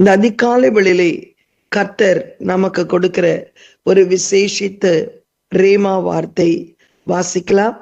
இந்த அதிகாலை வேளையிலே கர்த்தர் நமக்கு கொடுக்கிற ஒரு விசேஷித்த ரேமா வார்த்தை வாசிக்கலாம்.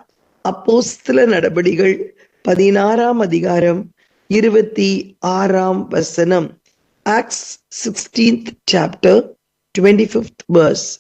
அப்போஸ்தல நடபடிகள் பதினாறாம் அதிகாரம் இருபத்தி ஆறாம் வசனம். Acts sixteenth chapter twenty fifth verse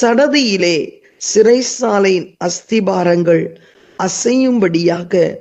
சடதியிலே சிறைசாலையின் அஸ்திபாரங்கள் அசையும்படியாக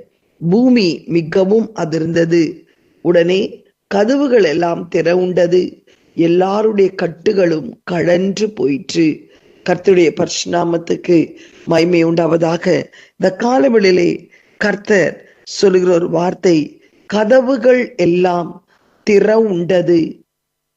பூமி மிகவும் அதிர்ந்தது. உடனே கதவுகள் எல்லாம் திறவுண்டது எல்லாருடைய கட்டுகளும் கழன்று போயிற்று. கர்த்தருடைய பரிசுநாமத்துக்கு மய்மை உண்டாவதாக. இந்த காலவெளியிலே கர்த்தர் சொல்லுகிற ஒரு வார்த்தை கதவுகள் எல்லாம் திறவுண்டது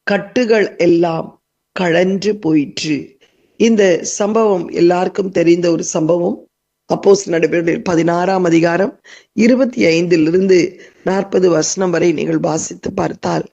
கட்டுகள் எல்லாம் கழன்று போயிற்று. இந்த சம்பவம் எல்லாருக்கும் தெரிந்த ஒரு சம்பவம். அப்போஸ் நடைபெற பதினாறாம் அதிகாரம் இருபத்தி ஐந்திலிருந்து நாற்பது வசனம் வரை நீங்கள் வாசித்து பார்த்தால்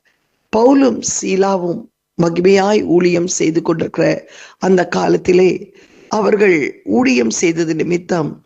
பவுலும் சீலாவும் மகிமையாய் ஊழியம் செய்து கொண்டிருக்கிற அந்த காலத்திலே அவர்கள் ஊழியம் செய்தது நிமித்தம்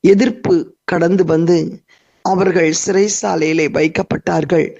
எதிர்ப்பு கடந்து வந்து அவர்கள் சிறைசாலையிலே வைக்கப்பட்டார்கள்.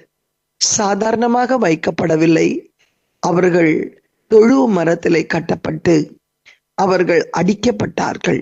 சாதாரணமாக வைக்கப்படவில்லை. அவர்கள் தொழு மரத்திலே கட்டப்பட்டு அவர்கள் அடிக்கப்பட்டார்கள்.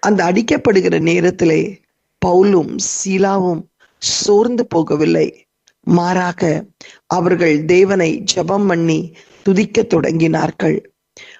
அந்த அடிக்கப்படுகிற நேரத்திலே பவுலும் சீலாவும் சோர்ந்து போகவில்லை. மாறாக அவர்கள் தேவனை ஜெபம் பண்ணி துதிக்க தொடங்கினார்கள்.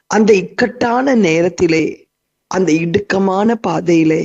அந்த இக்கட்டான நேரத்திலே அந்த இடுக்கமான பாதையிலே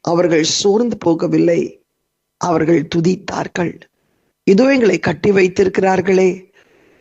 அவர்கள் சோர்ந்து போகவில்லை. அவர்கள் துதித்தார்கள். இதோ எங்களை கட்டி வைத்திருக்கிறார்களே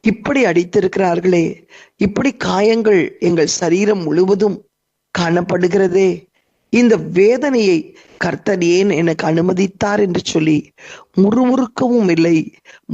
இப்படி அடித்திருக்கிறார்களே இப்படி காயங்கள் எங்கள் சரீரம் முழுவதும் காணப்படுகிறதே இந்த வேதனையை கர்த்தர் ஏன் எனக்கு அனுமதித்தார் என்று சொல்லி முறுமுறுக்கவும் இல்லை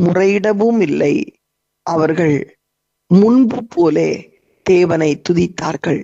முறையிடவும் இல்லை. அவர்கள் முன்பு போலே தேவனை துதித்தார்கள்.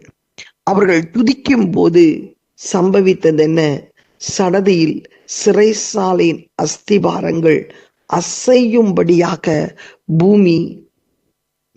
அவர்கள் துதிக்கும் போது சம்பவித்தது என்ன? சடதியில் சிறைசாலையின் அஸ்திபாரங்கள் அசையும்படியாக பூமி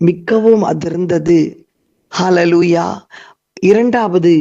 மிக்கவும் அதிர்ந்தது. ஹலலூயா இரண்டாவது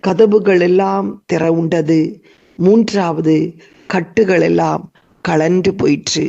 கதவுகள் எல்லாம் திறவுண்டது. மூன்றாவது கட்டுகள் எல்லாம் கலண்டு போயிற்று.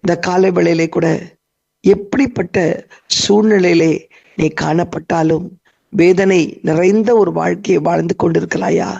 இந்த காலை வேளையிலே கூட எப்படிப்பட்ட சூழ்நிலையிலே நீ காணப்பட்டாலும் வேதனை நிறைந்த ஒரு வாழ்க்கையை வாழ்ந்து கொண்டிருக்கிறாயா?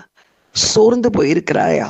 சோர்ந்து போயிருக்கிறாயா?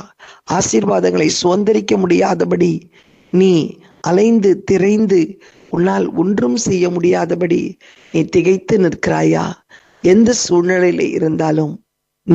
ஆசீர்வாதங்களை சுதந்திரிக்க முடியாதபடி நீ அலைந்து திரைந்து உன்னால் ஒன்றும் செய்ய முடியாதபடி நீ திகைத்து நிற்கிறாயா? எந்த சூழ்நிலையில இருந்தாலும்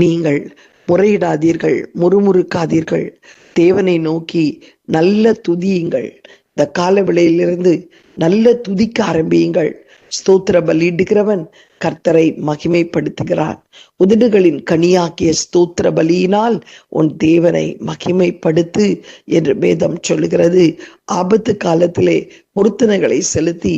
நீங்கள் முறையிடாதீர்கள் முறுமுறுக்காதீர்கள். தேவனை நோக்கி நல்ல துதியுங்கள். இந்த கால விலையிலிருந்து நல்ல துதிக்க ஆரம்பியுங்கள். ஸ்தோத்திர பலியிடுகிறவன் கர்த்தரை மகிமைப்படுத்துகிறான் உதடுகளின் கனியாக்கிய ஸ்தோத்திர பலியினால் உன் தேவனை மகிமைப்படுத்து என்று வேதம் சொல்லுகிறது. ஆபத்து காலத்திலே பொருத்தனைகளை செலுத்தி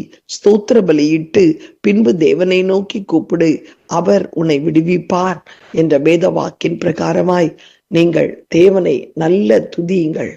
ஸ்தோத்திர பலியிட்டு பின்பு தேவனை நோக்கி கூப்பிடு. அவர் உன்னை விடுவிப்பார் என்ற வேத வாக்கின் பிரகாரமாய் நீங்கள் தேவனை நல்ல துதியுங்கள்.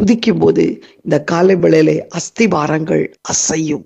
துதிக்கும் போது இந்த காலை வேளையிலே அஸ்திபாரங்கள் அசையும்.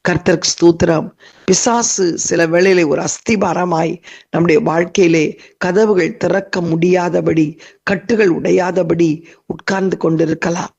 கர்த்தர் ஸ்தூத்திரம். பிசாசு சில வேளையிலே ஒரு அஸ்திபாரமாய் நம்முடைய வாழ்க்கையிலே கதவுகள் திறக்க முடியாதபடி கட்டுகள் உடையாதபடி உட்கார்ந்து கொண்டிருக்கலாம்.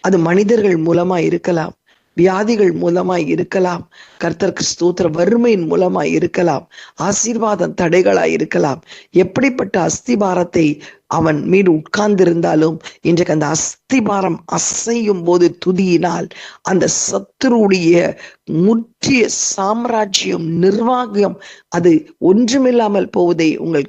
அது மனிதர்கள் மூலமா இருக்கலாம். வியாதிகள் மூலமாய் இருக்கலாம். கர்த்தருக்கு ஸ்தூத்திர வறுமையின் மூலமாய் இருக்கலாம். ஆசீர்வாதம் தடைகளாய் இருக்கலாம். எப்படிப்பட்ட அஸ்திபாரத்தை அவன் மீது உட்கார்ந்திருந்தாலும் இன்றைக்கு அந்த அஸ்திபாரம் அசையும் போது துதியினால் அந்த சத்துருடைய முற்றிய சாம்ராஜ்யம் நிர்வாகம் அது ஒன்றுமில்லாமல் போவதை உங்கள்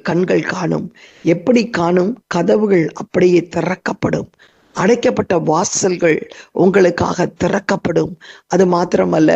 கண்கள் காணும். எப்படி காணும்? கதவுகள் அப்படியே திறக்கப்படும். அடைக்கப்பட்ட வாசல்கள் உங்களுக்காக திறக்கப்படும். அது மாத்திரமல்ல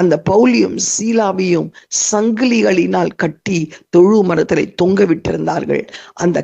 அந்த பௌலியும் சீலாவையும் சங்கிலிகளினால் கட்டி தொழு மரத்திலே தொங்க விட்டிருந்தார்கள். அந்த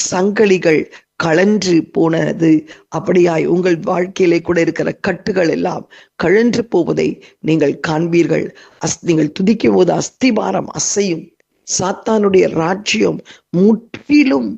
சங்கிலிகள் கழன்று போனது. அப்படியாய் உங்கள் வாழ்க்கையிலே கூட இருக்கிற கட்டுகள் எல்லாம் கழன்று போவதை நீங்கள் காண்பீர்கள். அஸ் நீங்கள் துதிக்கும் போது அஸ்திபாரம் அசையும். சாத்தானுடைய ராஜ்யம் முற்றிலும்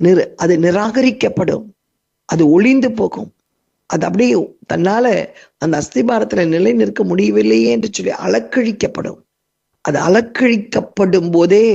நிர அது நிராகரிக்கப்படும். அது ஒளிந்து போகும். அது அப்படியே தன்னால அந்த அஸ்திபாரத்துல நிலை நிற்க முடியவில்லையே என்று சொல்லி அலக்கழிக்கப்படும். அது அலக்கழிக்கப்படும் போதே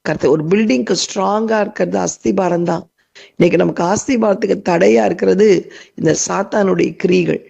கருத்து ஒரு பில்டிங்க்கு ஸ்ட்ராங்கா இருக்கிறது அஸ்திபாரம் தான் இன்னைக்கு நமக்கு அஸ்திபாரத்துக்கு தடையா இருக்கிறது இந்த சாத்தானுடைய கிரிகள்.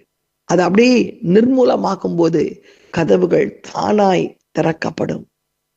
அது அப்படியே நிர்மூலமாக்கும் போது கதவுகள் தானாய் திறக்கப்படும்.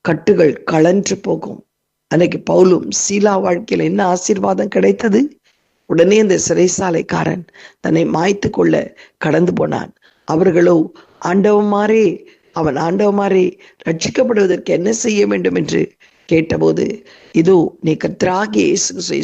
கட்டுகள் கழன்று போகும். அன்னைக்கு பவுலும் சீலா வாழ்க்கையில் என்ன ஆசீர்வாதம் கிடைத்தது? உடனே அந்த சிறைசாலைக்காரன் தன்னை மாய்த்து கொள்ள கடந்து போனான். அவர்களோ ஆண்டவமாரே அவன் ஆண்டவமாரே ரட்சிக்கப்படுவதற்கு என்ன செய்ய வேண்டும்? என்று கேட்டபோது இதோ நீ கத்ராகி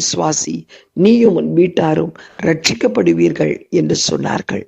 சுவாசி நீயும் உன் வீட்டாரும் ரட்சிக்கப்படுவீர்கள் என்று சொன்னார்கள்.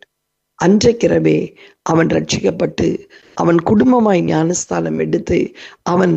அன்றைக்கிரவே அவன் ரட்சிக்கப்பட்டு அவன் குடும்பமாய் ஞானஸ்தானம் எடுத்து அவன்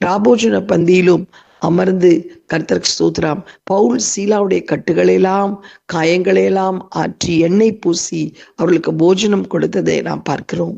ராபோஜன பந்தியிலும் அமர்ந்து கர்த்தர் ஸ்தோத்ராம் பவுல் சீலாவுடைய கட்டுகளெல்லாம் காயங்களையெல்லாம் ஆற்றி எண்ணெய் பூசி அவர்களுக்கு போஜனம் கொடுத்ததை நாம் பார்க்கிறோம்.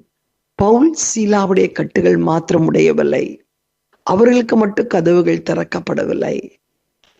பவுல் சீலாவுடைய கட்டுகள் மாத்திரம் உடையவில்லை. அவர்களுக்கு மட்டும் கதவுகள் திறக்கப்படவில்லை.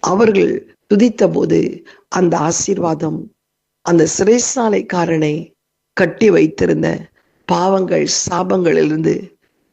அவர்கள் துதித்த போது அந்த ஆசீர்வாதம் அந்த சிறைசாலைக்காரனை கட்டி வைத்திருந்த பாவங்கள் சாபங்களிலிருந்து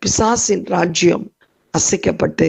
பிசாசின் ராஜ்யம் அசைக்கப்பட்டு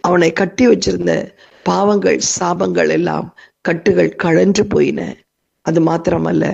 அவனை கட்டி வச்சிருந்த பாவங்கள் சாபங்கள் எல்லாம் கட்டுகள் கழன்று போயின. அது மாத்திரமல்ல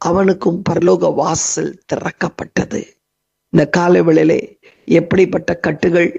அவனுக்கும் பரலோக வாசல் திறக்கப்பட்டது. இந்த காலவெளியிலே எப்படிப்பட்ட கட்டுகள்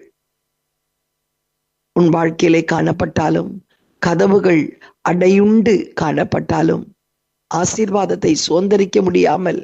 உன் வாழ்க்கையிலே காணப்பட்டாலும் கதவுகள் அடையுண்டு காணப்பட்டாலும் ஆசீர்வாதத்தை சுதந்திரிக்க முடியாமல்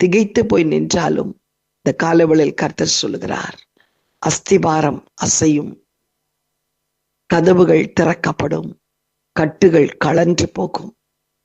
திகைத்து போய் நின்றாலும் இந்த காலவெளியில் கர்த்தர் சொல்லுகிறார். அஸ்திபாரம் அசையும். கதவுகள் திறக்கப்படும். கட்டுகள் கலன்று போகும்.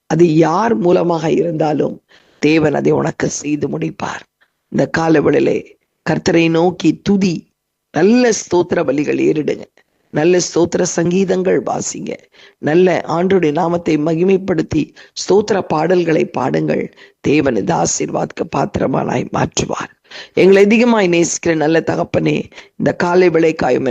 அது யார் மூலமாக இருந்தாலும் தேவன் அதை உனக்கு செய்து முடிப்பார். இந்த காலவெளியிலே கர்த்தரை நோக்கி துதி. நல்ல ஸ்தோத்திர பலிகள் ஏறிடுங்க. நல்ல ஸ்தோத்திர சங்கீதங்கள் வாசிங்க. நல்ல ஆண்டுடைய நாமத்தை மகிமைப்படுத்தி ஸ்தோத்திர பாடல்களை பாடுங்கள். தேவன் இது ஆசீர்வாதக்கு பாத்திரமானாய் மாற்றுவார். எங்களை அதிகமாய் நேசிக்கிற நல்ல தகப்பனே இந்த காலை விளைக்காயும்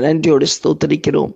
நன்றியோடு ஸ்தோத்தரிக்கிறோம்.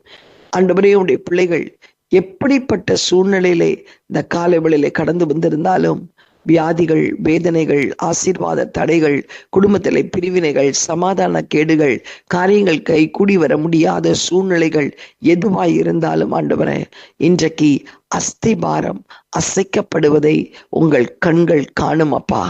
ஆண்டவரே உடைய பிள்ளைகள் எப்படிப்பட்ட சூழ்நிலையிலே இந்த காலை விளையிலே கடந்து வந்திருந்தாலும் வியாதிகள் வேதனைகள் ஆசீர்வாத தடைகள் குடும்பத்தில் பிரிவினைகள் சமாதான கேடுகள் காரியங்கள் கை கூடி வர முடியாத சூழ்நிலைகள் எதுவாய் இருந்தாலும் ஆண்டவரே இன்றைக்கு அஸ்திபாரம் அசைக்கப்படுவதை உங்கள் கண்கள் காணும் அப்பா.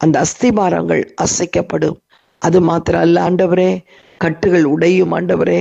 அந்த அஸ்திபாரங்கள் அசைக்கப்படும். அது மாத்திரம் அல்ல ஆண்டவரே கட்டுகள் உடையும் ஆண்டவரே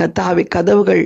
கத்தாவி கதவுகள்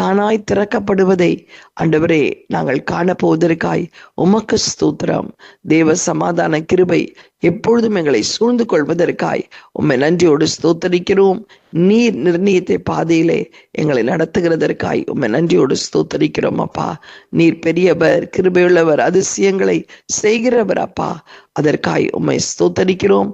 தானாய் திறக்கப்படுவதை அண்டவரே நாங்கள் காணப்போவதற்காய் உமக்கு ஸ்தூத்திரம். தேவ சமாதான கிருபை எப்பொழுதும் எங்களை சூழ்ந்து கொள்வதற்காய் உம்மை நன்றியோடு ஸ்தோத்தரிக்கிறோம். நீர் நிர்ணயித்த பாதையிலே எங்களை நடத்துகிறதற்காய் உம்மை நன்றியோடு ஸ்தோத்தரிக்கிறோம் அப்பா. நீர் பெரியவர் கிருபையுள்ளவர் அதிசயங்களை செய்கிறவர் அப்பா. அதற்காய் உம்மை ஸ்தோத்தரிக்கிறோம்.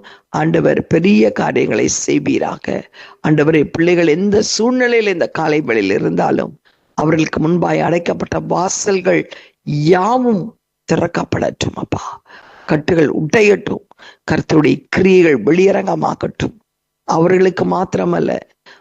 ஆண்டவர் பெரிய காரியங்களை செய்வீராக. ஆண்டவரை பிள்ளைகள் எந்த சூழ்நிலையில் இந்த காலை இருந்தாலும் அவர்களுக்கு முன்பாய் அடைக்கப்பட்ட வாசல்கள் யாவும் திறக்கப்படட்டும் அப்பா. கட்டுகள் உடையட்டும். கர்த்தருடைய கிரியைகள் வெளியரங்கமாகட்டும். அவர்களுக்கு மாத்திரமல்ல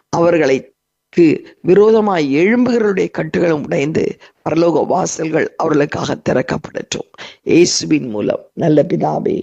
அவர்களுக்கு விரோதமாய் எழும்புகளுடைய கட்டுகளும் உடைந்து பரலோக வாசல்கள் அவர்களுக்காக திறக்கப்படட்டும். இயேசுவின் மூலம். நல்ல பிதாவே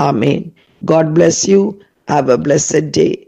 ஆமேன். God bless you have a blessed day